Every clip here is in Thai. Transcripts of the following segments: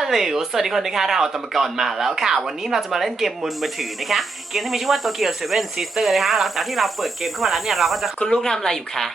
ฮัลโหล สวัสดีคนนะคะเราตมกรมาแล้วค่ะ วันนี้เราจะมาเล่นเกมมุนมือถือนะคะ เกมที่มีชื่อว่าตัวเกียวเซเว่นซิสเตอร์นะคะ หลังจากที่เราเปิดเกมขึ้นมาแล้วเนี่ย เราก็จะ คุณลูกทำอะไรอยู่คะ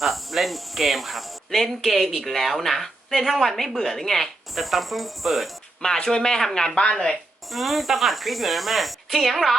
เออเล่นเกมครับ เล่นเกมอีกแล้วนะ เล่นทั้งวันไม่เบื่อหรือไง แต่ตอนเพิ่งเปิด มาช่วยแม่ทำงานบ้านเลย อืมต้องอัดคลิปอยู่นะแม่เถียงเหรอ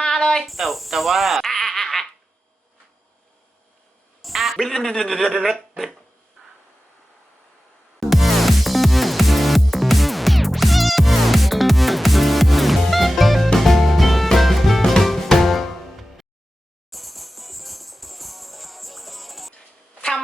มาเลย แต่แต่ว่าอะอะอะอะ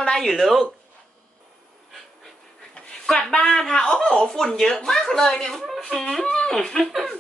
อะทำอะไรอยู่ลูกกวาดบ้านค่ะ โอ้โห ฝุ่นเยอะมากเลยเนี่ยอื้อหือ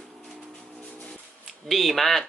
ดีมาก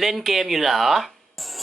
เล่นเกมอยู่เหรอ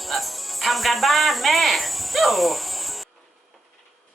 เอ่อทำการบ้านแม่โอ้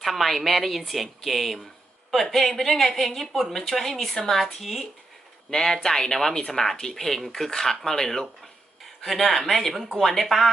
ทำไมแม่ได้ยินเสียงเกม เปิดเพลงไปด้วยไงเพลงญี่ปุ่นมันช่วยให้มีสมาธิ แน่ใจนะว่ามีสมาธิเพลงคือคักมากเลยนะลูก เฮ้ยน่ะแม่อย่าเพิ่งกวนได้ปะ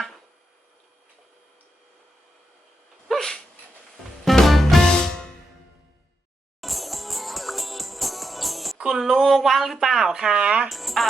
คุณลูกว่างหรือเปล่าคะอะ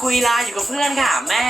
คุยไลน์อยู่กับเพื่อนค่ะแม่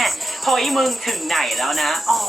เฮ้ยมึงถึงไหนแล้วนะ อ๋อ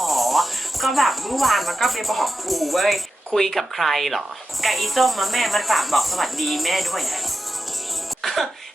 ก็แบบเมื่อวานมันก็ไปบอกกูเว้ย คุยกับใครเหรอกับอีส้มมาแม่มันฝากบอกสวัสดีแม่ด้วยนะ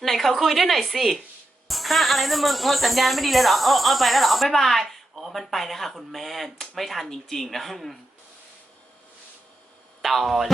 ไหนเขาคุยด้วยหน่อยสิ ฮ่าอะไรนะมึงโอ้สัญญาณไม่ดีเลยเหรอเออเอาไปแล้วเหรอเอาบายบายอ๋อมันไปแล้วค่ะคุณแม่ไม่ทันจริงๆนะตอน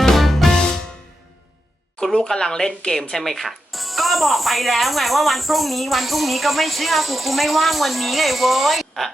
คุณลูกกำลังเล่นเกมใช่ไหมคะก็บอกไปแล้วไงว่าวันพรุ่งนี้วันพรุ่งนี้ก็ไม่เชื่อกูกูไม่ว่างวันนี้ไงเว้ยอะ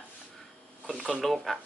คุณคุณลูกอะ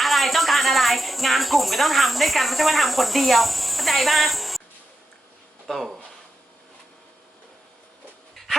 อะไรต้องการอะไร งานกลุ่มก็ต้องทำด้วยกันไม่ใช่ว่าทำคนเดียวเข้าใจป่ะโอ้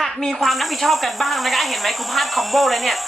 หากมีความรับผิดชอบกันบ้างนะคะ เห็นไหมกูพลาดคอมโบเลยเนี่ย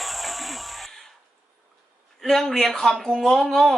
เรื่องเรียนคอมกูโง่โง่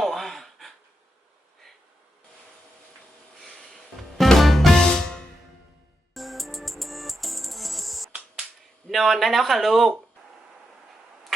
นอนได้แล้วค่ะลูก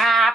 ครับ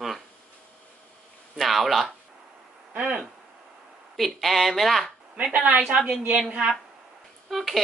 อืม หนาวเหรอ อืมปิดแอร์ไหมล่ะ ไม่เป็นไรชอบเย็นๆครับ โอเค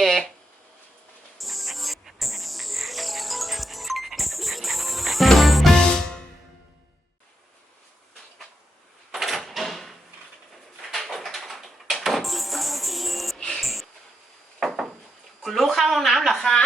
คุณลูกเข้าห้องน้ำเหรอคะ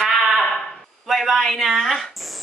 ค่ะ ไวๆนะ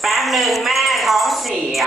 แป๊บหนึ่งแม่ท้องเสีย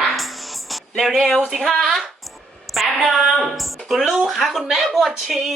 เร็วๆสิคะ แป๊บหนึ่งคุณลูกคะคุณแม่ปวดฉี่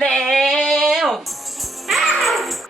เร็ว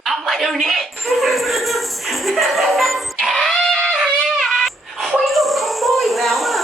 ออกมาเดี๋ยวนี้โอ้ยหลุดคอมโบอีกแล้วอะ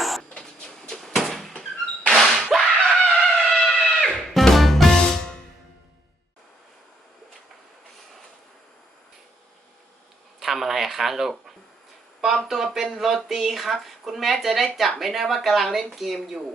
ทำอะไรอะคะลูก ปลอมตัวเป็นโรตีครับ คุณแม่จะได้จับไม่ได้ว่ากำลังเล่นเกมอยู่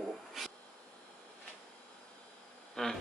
อืม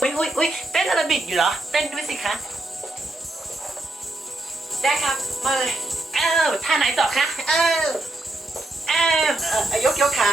อุ้ยอุ้ยอุ้ยเต้นอาราบิกอยู่เหรอ เต้นด้วยสิคะ ได้ครับ มาเลย เออท่าไหนต่อคะ เออ ยกยกขา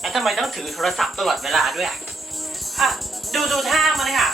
แล้วทำไมต้องถือโทรศัพท์ตลอดเวลาด้วยอ่ะอ่ะ ดูดูท่ามาเลยค่ะ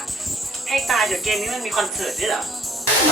ให้ตายเดี๋ยวเกมนี้มันมีคอนเสิร์ตด้วยเหรอ 求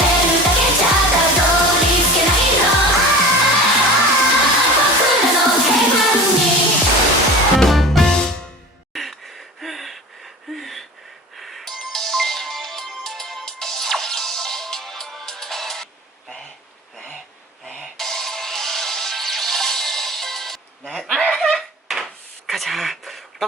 めるだけじゃたど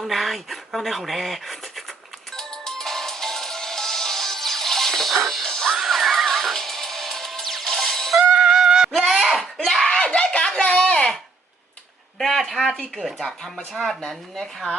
ต้องได้ ต้องได้ของแท้แร่แร่ได้การแร่แร่ธาตุที่เกิดจากธรรมชาตินั้นนะคะ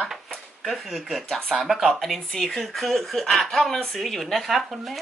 ก็คือเกิดจากสารประกอบอะนินทรีย์คือคือคืออาจท่องหนังสืออยู่นะครับคุณแม่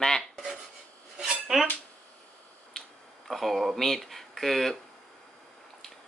แม่โอ้โหมีดคือ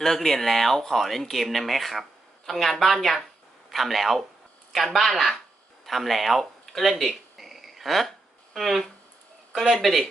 เลิกเรียนแล้วขอเล่นเกมได้ไหมครับทำงานบ้านยังทำแล้ว การบ้านล่ะทำแล้ว ก็เล่นดิฮะอืม ก็เล่นไปดิ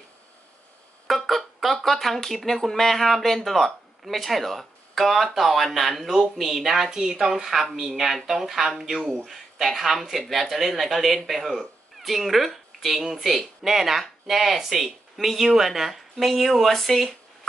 ก็ก็ก็ก็ทั้งคลิปเนี่ยคุณแม่ห้ามเล่นตลอดไม่ใช่เหรอ ก็ตอนนั้นลูกมีหน้าที่ต้องทำมีงานต้องทำอยู่ แต่ทำเสร็จแล้วจะเล่นอะไรก็เล่นไปเถอะ จริงหรือ จริงสิ แน่นะ แน่สิ ไม่ยั่วนะ ไม่ยั่วสิ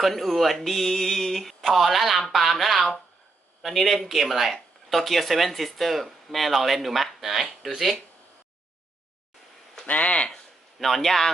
คนอวดดี พอละลามปามนะเราแล้วนี่เล่นเกมอะไรอะโตเกียวเซเว่นซิสเตอร์แม่ลองเล่นดูไหมไหน ดูสิ แม่ นอนยัง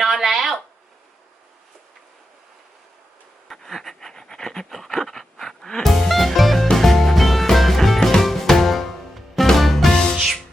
นอนแล้ว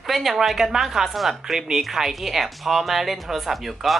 เป็นอย่างไรกันบ้างคะสำหรับคลิปนี้ใครที่แอบพ่อแม่เล่นโทรศัพท์อยู่ก็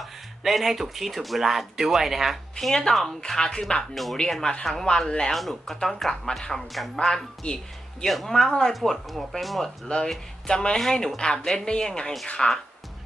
เล่นให้ถูกที่ถูกเวลาด้วยนะฮะพี่กระตอมคะคือแบบหนูเรียนมาทั้งวันแล้วหนูก็ต้องกลับมาทำกันบ้านอีก เยอะมากเลยปวดหัวไปหมดเลย จะไม่ให้หนูแอบเล่นได้ยังไงคะ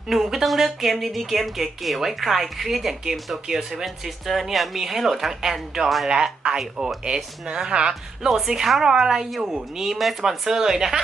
หนูก็ต้องเลือกเกมดีๆ เกมเก๋ๆ ไว้คลายเครียดอย่างเกม Tokyo Seven Sister เนี่ย มีให้โหลดทั้ง Android และ iOS นะคะ โหลดสิคะรออะไรอยู่ นี่ไม่สปอนเซอร์เลยนะฮะ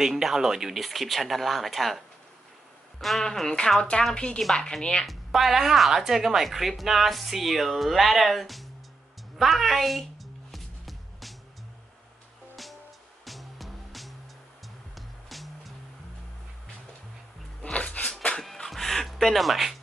ลิงก์ดาวน์โหลดอยู่ description ด้านล่างนะเธอ อืมหืมข่าวจ้างพี่กี่บาทคะเนี่ย ไปแล้วค่ะ แล้วเจอกันใหม่คลิปหน้า see you later bye เต้นทำไม